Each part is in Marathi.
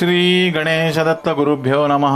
श्री गणेश दत्त गुरुभ्यो नमः।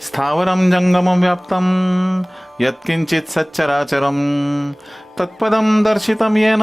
स्थावरं जङ्गमं व्याप्तं यत्किञ्चित् सच्चराचरं तत्पदं दर्शितं येन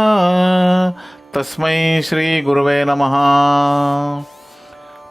तस्मै श्रीगुरुवे नमः।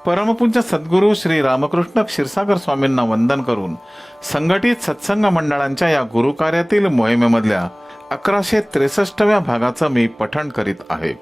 परमपूज्य सद्गुरू श्री रामकृष्ण क्षीरसागर स्वामींना वंदन करून संघटित सत्संग मंडळांच्या या गुरुकार्यातील मोहिमेमधल्या अकराशे त्रेसष्टव्या भागाचं मी पठण करीत आहे.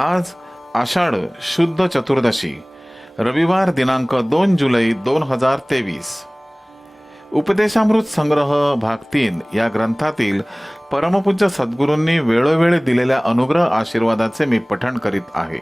आज आषाढ शुद्ध चतुर्दशी रविवार दिनांक दोन जुलै दोन हजार तेवीस. उपदेशामृत संग्रह भाग तीन या ग्रंथातील परमपूज्य सद्गुरूंनी वेळोवेळी दिलेल्या अनुग्रह आशीर्वादाचे मी पठण करीत आहे.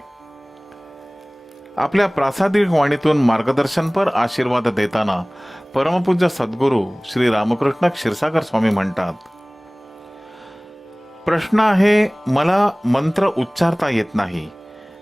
आपल्या प्रासादिक वाणीतून मार्गदर्शनपर आशीर्वाद देताना परमपूज्य सद्गुरू श्री रामकृष्ण क्षीरसागर स्वामी म्हणतात प्रश्न आहे मला मंत्र उच्चारता येत नाही.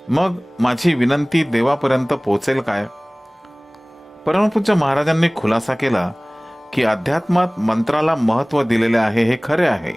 मग माझी विनंती देवापर्यंत पोहोचेल काय? परमपूज्य महाराजांनी खुलासा केला की अध्यात्मात मंत्राला महत्त्व दिलेले आहे हे खरे आहे.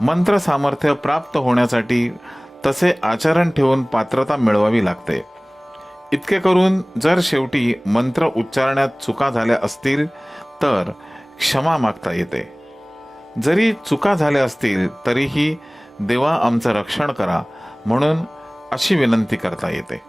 मंत्र सामर्थ्य प्राप्त होण्यासाठी तसे आचरण ठेवून पात्रता मिळवावी लागते. इतके करून जर शेवटी मंत्र उच्चारण्यात चुका झाल्या असतील तर क्षमा मागता येते. जरी चुका झाल्या असतील तरीही देवा आमचं रक्षण करा म्हणून अशी विनंती करता येते.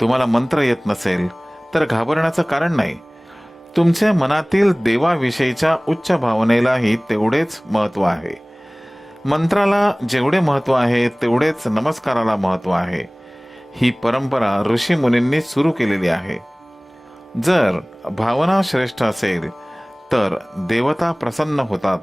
तुम्हाला मंत्र येत नसेल तर घाबरण्याचं कारण नाही. तुमच्या मनातील देवाविषयीच्या उच्च भावनेलाही तेवढेच महत्त्व आहे. मंत्राला जेवढे महत्त्व आहे तेवढेच नमस्काराला महत्त्व आहे. ही परंपरा ऋषी मुनींनी सुरू केलेली आहे. जर भावना श्रेष्ठ असेल तर देवता प्रसन्न होतात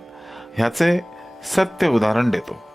ह्याचे सत्य उदाहरण देतो.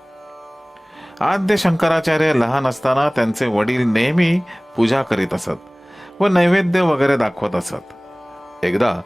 आद्य शंकराचार्य लहान असताना त्यांचे वडील नेहमी पूजा करीत असत व नैवेद्य वगैरे दाखवत असत. एकदा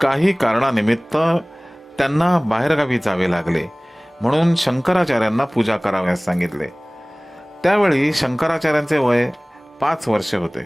काही कारणानिमित्त त्यांना बाहेरगावी जावे लागले म्हणून शंकराचार्यांना पूजा कराव्यास सांगितले. त्यावेळी शंकराचार्यांचे वय पाच वर्षे होते.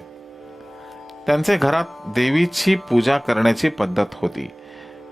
त्यांचे घरात देवीची पूजा करण्याची पद्धत होती.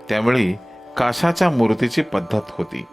त्यावेळी काशाच्या मूर्तीची पद्धत होती.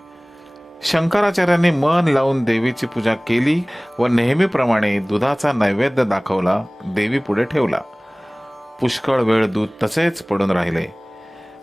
शंकराचार्यांनी मन लावून देवीची पूजा केली व नेहमीप्रमाणे दुधाचा नैवेद्य दाखवला देवी पुढे ठेवला. पुष्कळ वेळ दूध तसेच पडून राहिले.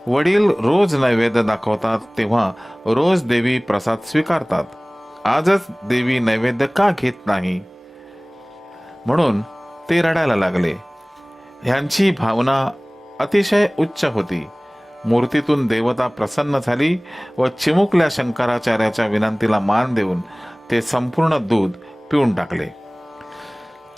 वडील रोज नैवेद्य दाखवतात तेव्हा रोज देवी प्रसाद स्वीकारतात. आजच देवी नैवेद्य का घेत नाही? म्हणून ते रडायला लागले. ह्यांची भावना अतिशय उच्च होती. मूर्तीतून देवता प्रसन्न झाली व चिमुकल्या शंकराचार्याच्या विनंतीला मान देऊन ते संपूर्ण दूध पिऊन टाकले.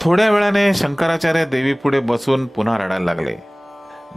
थोड्या वेळाने शंकराचार्य देवीपुढे बसून पुन्हा रडायला लागले.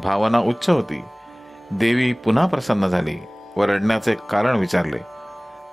भावना उच्च होती. देवी पुन्हा प्रसन्न झाली व रडण्याचे कारण विचारले.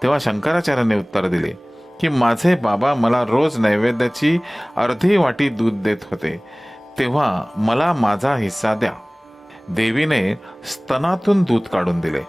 तेव्हा शंकराचार्याने उत्तर दिले की माझे बाबा मला रोज नैवेद्याची अर्धी वाटी दूध देत होते. तेव्हा मला माझा हिस्सा द्या. देवीने स्तनातून दूध काढून दिले.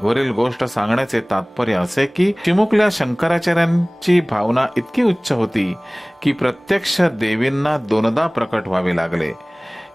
वरील गोष्ट सांगण्याचे तात्पर्य असे की चिमुकल्या शंकराचार्यांची भावना इतकी उच्च होती की प्रत्यक्ष देवींना दोनदा प्रकट व्हावे लागले.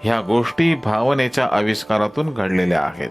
ह्या गोष्टी भावनेच्या आविष्कारातून घडलेल्या आहेत.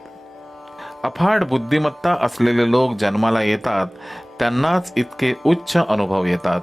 अफाट बुद्धिमत्ता असलेले लोक जन्माला येतात त्यांनाच इतके उच्च अनुभव येतात.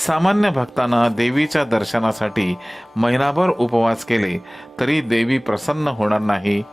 सामान्य भक्तांना देवीच्या दर्शनासाठी महिनाभर उपवास केले तरी देवी प्रसन्न होणार नाही.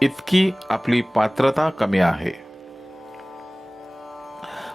इतकी आपली पात्रता कमी आहे.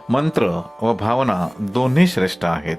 मंत्र व भावना दोन्ही श्रेष्ठ आहेत.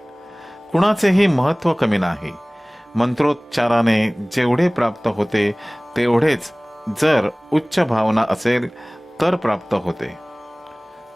कुणाचेही महत्त्व कमी नाही. मंत्रोच्चाराने जेवढे प्राप्त होते तेवढेच जर उच्च भावना असेल तर प्राप्त होते.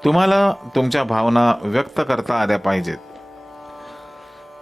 तुम्हाला तुमच्या भावना व्यक्त करता आल्या पाहिजेत.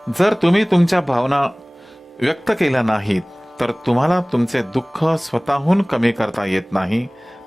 जर तुम्ही तुमच्या भावना व्यक्त केल्या नाहीत तर तुम्हाला तुमचे दुःख स्वतःहून कमी करता येत नाही.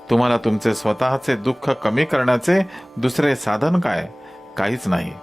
तुम्हाला तुमचे स्वतःचे दुःख कमी करण्याचे दुसरे साधन काय? काहीच नाही.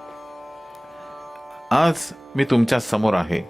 आज मी तुमच्यासमोर आहे.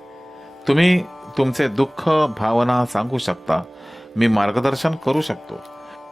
तुम्ही तुमचे दुःख भावना सांगू शकता. मी मार्गदर्शन करू शकतो.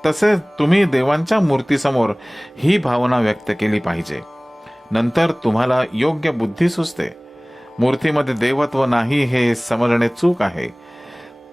तसेच तुम्ही देवांच्या मूर्तीसमोर ही भावना व्यक्त केली पाहिजे. नंतर तुम्हाला योग्य बुद्धी सुचते. मूर्तीमध्ये देवत्व नाही हे समजणे चूक आहे.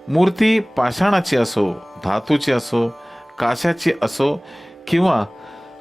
मूर्ती पाषाणाची असो धातूची असो काशाची असो किंवा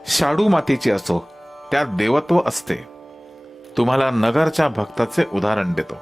शाडू मातीची असो त्यात देवत्व असते. तुम्हाला नगरच्या भक्ताचे उदाहरण देतो.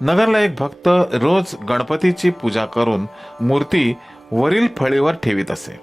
नगरला एक भक्त रोज गणपतीची पूजा करून मूर्ती वरील फळीवर ठेवीत असे.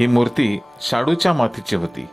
ही मूर्ती शाडूच्या मातीची होती.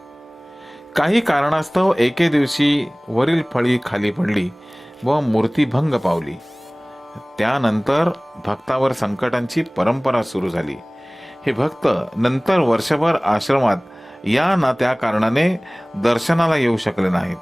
काही कारणास्तव एके दिवशी वरील फळी खाली पडली व मूर्ती भंग पावली. त्यानंतर भक्तावर संकटांची परंपरा सुरू झाली. हे भक्त नंतर वर्षभर आश्रमात या ना त्या कारणाने दर्शनाला येऊ शकले नाहीत.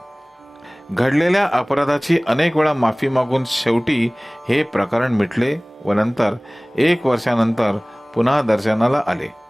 घडलेल्या अपराधाची अनेक वेळा माफी मागून शेवटी हे प्रकरण मिटले व नंतर एक वर्षानंतर पुन्हा दर्शनाला आले.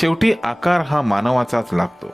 शेवटी आकार हा मानवाचाच लागतो.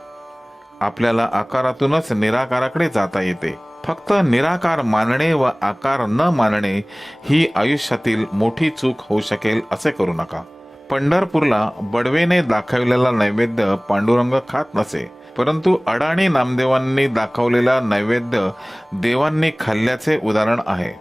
आपल्याला आकारातूनच निराकाराकडे जाता येते. फक्त निराकार मानणे व आकार न मानणे ही आयुष्यातील मोठी चूक होऊ शकेल असे करू नका. पंढरपूरला बडवेने दाखवलेला नैवेद्य पांडुरंग खात नसे. परंतु अडाणी नामदेवांनी दाखवलेला नैवेद्य देवांनी खाल्ल्याचे उदाहरण आहे.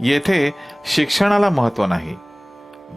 येथे शिक्षणाला महत्त्व नाही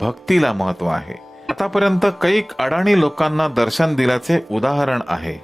भक्तीला महत्त्व आहे. आतापर्यंत कैक अडाणी लोकांना दर्शन दिल्याचे उदाहरण आहे.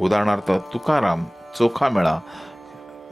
उदाहरणार्थ तुकाराम चोखामेळा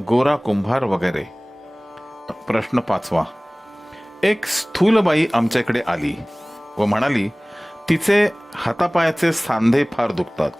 गोरा कुंभार वगैरे. प्रश्न पाचवा. एक स्थूलबाई आमच्याकडे आली व म्हणाली तिचे हातापायाचे सांधे फार दुखतात.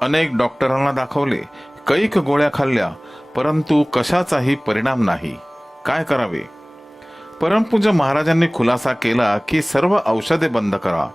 अनेक डॉक्टरांना दाखवले कैक गोळ्या खाल्ल्या परंतु कशाचाही परिणाम नाही. काय करावे? परमपूज्य महाराजांनी खुलासा केला की सर्व औषधे बंद करा.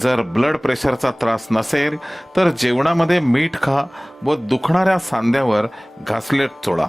जर ब्लड प्रेशरचा त्रास नसेल तर जेवणामध्ये मीठ खा व दुखणाऱ्या सांध्यावर घासलेट चोळा.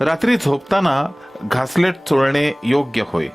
रात्री झोपताना घासलेट चोळणे योग्य होय.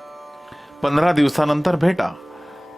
पंधरा दिवसानंतर भेटा.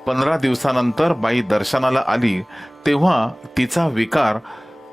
पंधरा दिवसानंतर बाई दर्शनाला आली तेव्हा तिचा विकार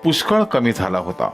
पुष्कळ कमी झाला होता.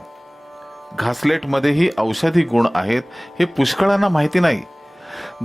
घासलेटमध्येही औषधी गुण आहेत हे पुष्कळांना माहिती नाही.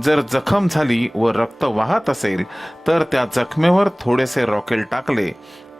जर जखम झाली व रक्त वाहत असेल तर त्या जखमेवर थोडेसे रॉकेल टाकले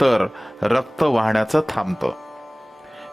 तर रक्त वाहण्याचं थांबतं.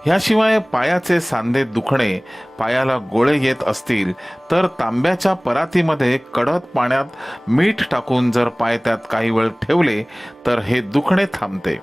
ह्याशिवाय पायाचे सांधे दुखणे पायाला गोळे येत असतील तर तांब्याच्या परातीमध्ये कडत पाण्यात मीठ टाकून जर पाय त्यात काही वेळ ठेवले तर हे दुखणे थांबते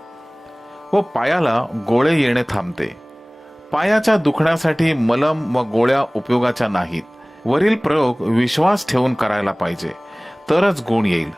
व पायाला गोळे येणे थांबते. पायाच्या दुखण्यासाठी मलम व गोळ्या उपयोगाच्या नाहीत. वरील प्रयोग विश्वास ठेवून करायला पाहिजे. तरच गुण येईल.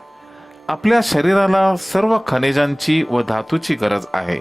आपल्या शरीराला सर्व खनिजांची व धातूची गरज आहे.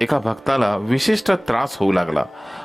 एका भक्ताला विशिष्ट त्रास होऊ लागला.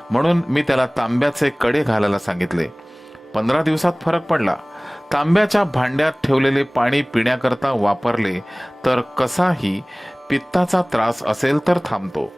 म्हणून मी त्याला तांब्याचे कडे घालायला सांगितले. पंधरा दिवसात फरक पडला. तांब्याच्या भांड्यात ठेवलेले पाणी पिण्याकरता वापरले तर कसाही पित्ताचा त्रास असेल तर थांबतो.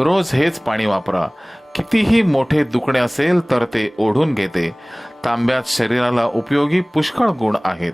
रोज हेच पाणी वापरा. कितीही मोठे दुखणे असेल तर ते ओढून घेते. तांब्यात शरीराला उपयोगी पुष्कळ गुण आहेत.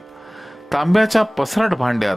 तांब्याच्या पसरट भांड्यात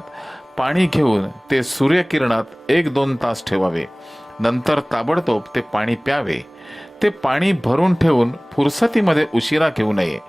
पाणी घेऊन ते सूर्यकिरणात एक दोन तास ठेवावे. नंतर ताबडतोब ते पाणी प्यावे. ते पाणी भरून ठेवून फुरसतीमध्ये उशिरा घेऊ नये.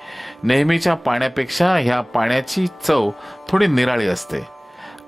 नेहमीच्या पाण्यापेक्षा ह्या पाण्याची चव थोडी निराळी असते.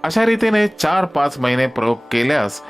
अशा रीतीने चार पाच महिने प्रयोग केल्यास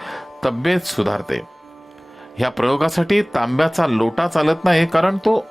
तब्येत सुधारते. ह्या प्रयोगासाठी तांब्याचा लोटा चालत नाही कारण तो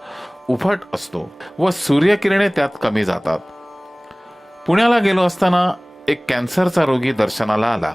उफट असतो व सूर्यकिरणे त्यात कमी जातात. पुण्याला गेलो असताना एक कॅन्सरचा रोगी दर्शनाला आला.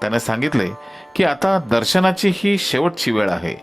त्याने सांगितले की आता दर्शनाची ही शेवटची वेळ आहे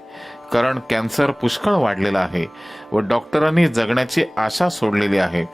कारण कॅन्सर पुष्कळ वाढलेला आहे व डॉक्टरांनी जगण्याची आशा सोडलेली आहे.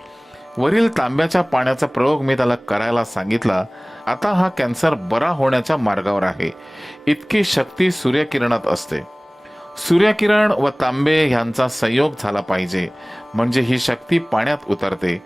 वरील तांब्याच्या पाण्याचा प्रयोग मी त्याला करायला सांगितला आता हा कॅन्सर बरा होण्याच्या मार्गावर आहे. इतकी शक्ती सूर्यकिरणात असते. सूर्यकिरण व तांबे ह्यांचा संयोग झाला पाहिजे. म्हणजे ही शक्ती पाण्यात उतरते.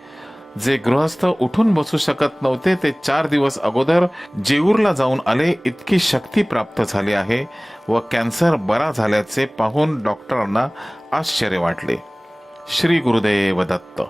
जे गृहस्थ उठून बसू शकत नव्हते ते चार दिवस अगोदर जेऊरला जाऊन आले इतकी शक्ती प्राप्त झाली आहे व कॅन्सर बरा झाल्याचे पाहून डॉक्टरांना आश्चर्य वाटले. श्री गुरुदेव दत्त.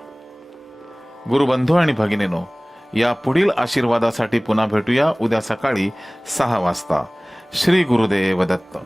गुरुबंधू आणि भगिनीनो या पुढील आशीर्वादासाठी पुन्हा भेटूया. उद्या सकाळी सहा वाजता. श्री गुरुदेव दत्त.